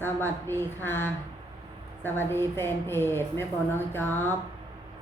สวัสดีค่ะ สวัสดีแฟนเพจแม่โบน้องจ๊อบ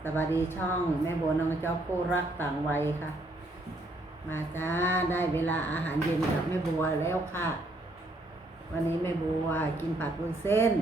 สวัสดีช่องแม่โบน้องจ๊อบผู้รักต่างวัยค่ะ มาจ้าได้เวลาอาหารเย็นกับแม่บัวแล้วค่ะ วันนี้แม่บัวกินผัดวุ้นเส้น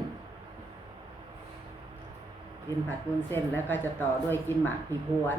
กินผัดวุ้นเส้นแล้วก็จะต่อด้วยกินหมากผีพวน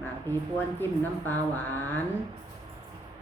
หมากผีพวนจิ้มน้ำปลาหวาน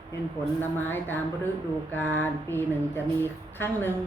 เป็นผลไม้ตามฤดูกาลปีหนึ่งจะมีครั้งหนึ่ง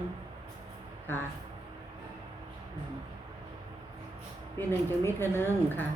ค่ะปีหนึ่งจะมีเท่านึงค่ะ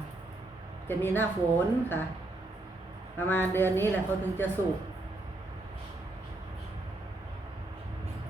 จะมีหน้าฝนค่ะ ประมาณเดือนนี้แหละเขาถึงจะสุก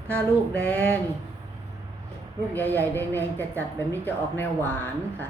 ถ้าลูกแดง ลูกใหญ่ๆแดงๆจะจัดแบบนี้จะออกแนวหวานค่ะ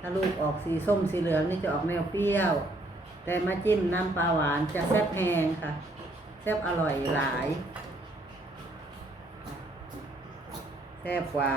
ถ้าลูกออกสีส้มสีเหลืองนี่จะออกแนวเปรี้ยว แต่มาจิ้มน้ำปลาหวานจะแซ่บแพงค่ะ แซ่บอร่อยหลาย แซ่บกว่า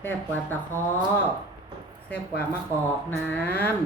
แซ่บกว่าตะเคอแซ่บกว่ามะกอกน้ำ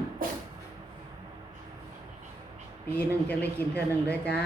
ปีหนึ่งจะได้กินเท่าหนึ่งเด้อจ้า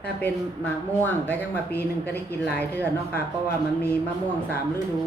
ถ้าเป็นหมากม่วงก็จังมาปีหนึ่งก็ได้กินหลายเทื่อเนาะค่ะ เพราะว่ามันมีมะม่วงสามฤดู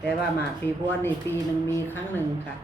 แต่ว่าหมากปีพวนนี่ปีหนึ่งมีครั้งหนึ่งค่ะ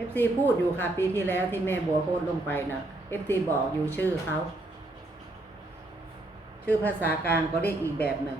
เอฟซีพูดอยู่ค่ะ ปีที่แล้วที่แม่บัวโพสต์ลงไปนะเอฟซีบอกอยู่ชื่อเขาชื่อภาษากลางก็เรียกอีกแบบหนึ่ง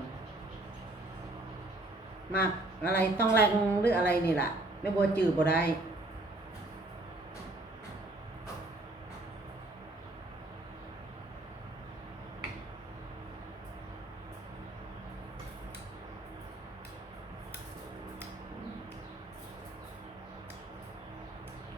มากอะไรต้องแรงหรืออะไรนี่แหละแม่บัวจือบ่ได้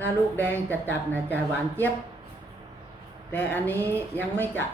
ถ้าลูกแดงจัดจัดๆนะจะหวานเจี๊ยบ แต่อันนี้ยังไม่จัด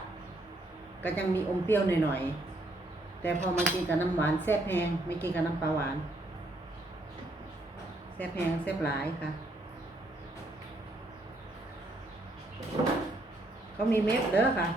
ก็ยังมีอมเปรี้ยวหน่อยๆ แต่พอมากินกับน้ำหวานแซ่บแพงไม่กินกับน้ำปลาหวาน แซ่บแพงแซ่บหลายค่ะ เขามีเม็ดเด้อค่ะ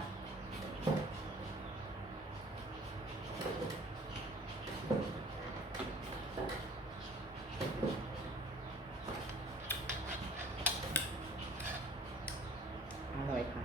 อร่อยค่ะ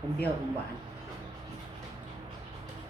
อม เปรี้ยวอมหวาน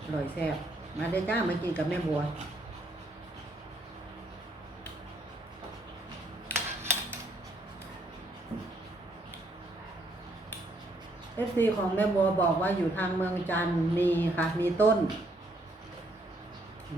อร่อยแซ่บมาได้จ้ามากินกับแม่บัวเอฟซีของแม่บัวบอกว่าอยู่ทางเมืองจันมีค่ะ มีต้น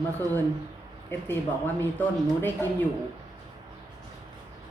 เมื่อคืนเอฟซีบอกว่ามีต้นหนูได้กินอยู่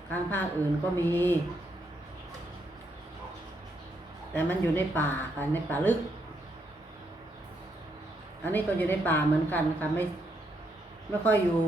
ข้างภาคอื่นก็มี แต่มันอยู่ในป่าค่ะในป่าลึก อันนี้ก็อยู่ในป่าเหมือนกันค่ะไม่ไม่ค่อยอยู่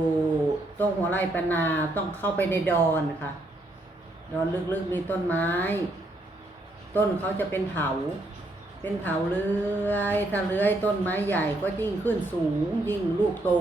ตรงหัวไร่ปนาต้องเข้าไปในดอนค่ะ ดอนลึกๆมีต้นไม้ ต้นเขาจะเป็นเถา เป็นเถาเลื้อยถ้าเลื้อยต้นไม้ใหญ่ก็ยิ่งขึ้นสูงยิ่งลูกโต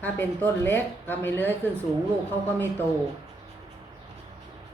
ถ้าเป็นต้นเล็กก็ไม่เลื้อยขึ้นสูงลูกเขาก็ไม่โต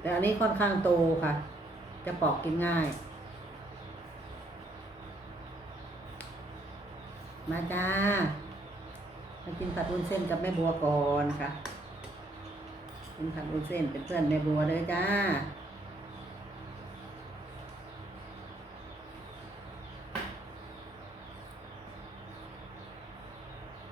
แต่อันนี้ค่อนข้างโตค่ะ จะปอกกินง่าย มาจ้า มากินผัดวุ้นเส้นกับแม่บัวก่อนค่ะกินผัดวุ้นเส้นเป็นเพื่อนแม่บัวเลยจ้า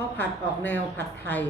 ขาผัดออกแนวผัดไทย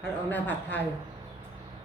ผัดออกแนวผัดไทย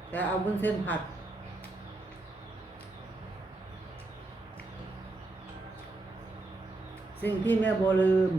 แต่เอาบุ้นเส้นผัด สิ่งที่แม่โบลืม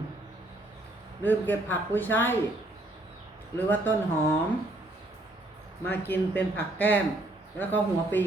ลืมเก็บผักกุ้ยช่ายหรือว่าต้นหอม มากินเป็นผักแก้ม แล้วก็หัวปี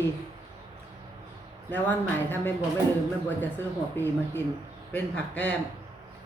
แล้ววันใหม่ถ้าแม่บัวไม่ลืมแม่บัวจะซื้อหัวปีมากินเป็นผักแก้ม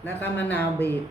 แล้วก็มะนาวบีบ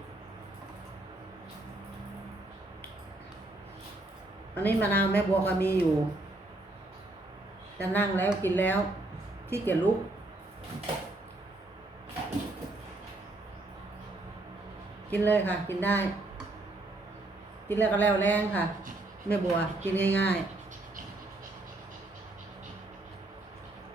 อันนี้มะนาวแม่บัวก็มีอยู่ จะนั่งแล้วกินแล้ว ที่เกียจลุก กินเลยค่ะ กินได้ กินแล้วก็แล้วแรงค่ะ แม่บัวกินง่าย ๆ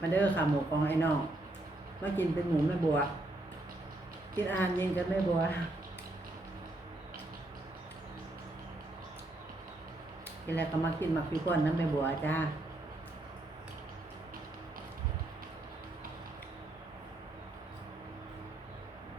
มาเด้อค่ะหมูกองไอ้น้องมากินเป็นหมูแม่บัว กินอาหารเย็นกันแม่บัวกินแล้วก็มากินมักพี่ก้อนน้ำแม่บัวจ้า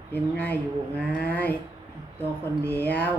กินง่ายอยู่ง่าย ตัวคนเดียว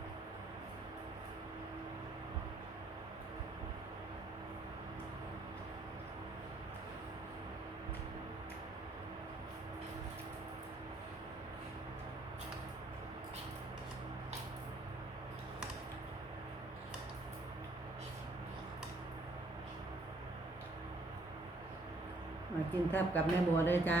กินทับกับแม่บัวเลยจ้า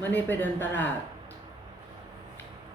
มื่อนี้ไปเดินตลาด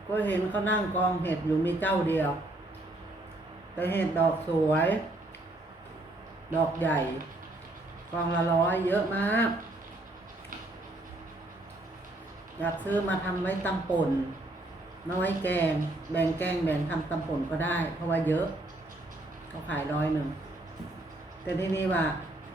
ก็เห็นเขานั่งกองเห็ดอยู่มีเจ้าเดียว แต่เห็ดดอกสวย ดอกใหญ่ กองละร้อยเยอะมาก อยากซื้อมาทำไว้ตำป่นมาไว้แกง แบ่งแกงแบ่งทำตำป่นก็ได้ เพราะว่าเยอะเขาขายร้อยหนึ่งแต่ที่นี่ว่า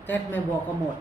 แก๊สไม่บวกก็หมด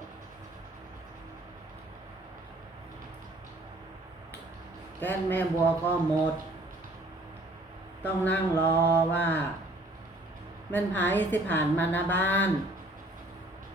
แก้นแม่บัวก็หมด ต้องนั่งรอว่าแม่นไผ่สิผ่านมาหน้าบ้าน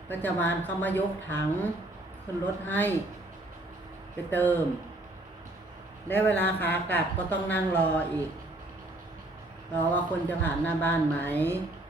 ก็จะวานเขามายกถังขึ้นรถให้ ไปเติม และเวลาขากลับก็ต้องนั่งรออีก รอว่าคนจะผ่านหน้าบ้านไหม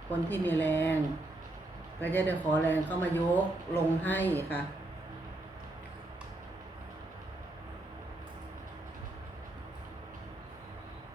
คนที่มีแรง ก็จะได้ขอแรงเข้ามายกลงให้ค่ะ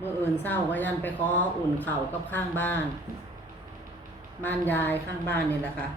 เมื่ออื่นเศร้าก็ยันไปขออุ่นเข่ากับข้างบ้านบ้านยายข้างบ้านนี่แหละค่ะ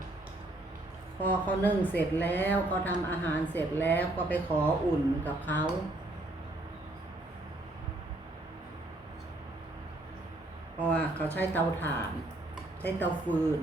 พอเขานึ่งเสร็จแล้วเขาทำอาหารเสร็จแล้วก็ไปขออุ่นกับเขาเพราะว่าเขาใช้เตาถ่าน ใช้เตาฟืน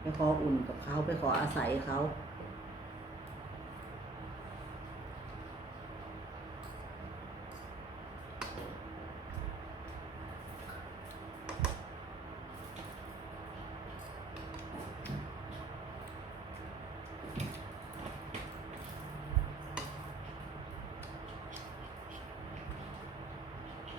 ไปขออุ่นกับเขาไปขออาศัยเขา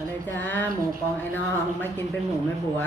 มาเลยจ้า หมูกองไอ้น้อง มากินเป็นหมูแม่บัว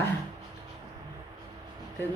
ถึง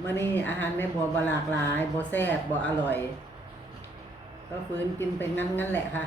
เมื่อนี้อาหารแม่บัวบหลากหลายบ่แซ่บบ่อร่อย ก็ฟื้นกินเป็นงั้นงั้นแหละค่ะ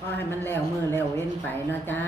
ก็ให้มันแล้วมือแล้วเว้นไปเนาะจ้า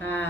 ค่ะ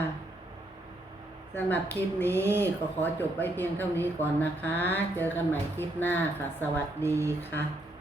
สำหรับคลิปนี้ก็ขอจบไว้เพียงเท่านี้ก่อนนะคะ เจอกันใหม่คลิปหน้าค่ะ สวัสดีค่ะ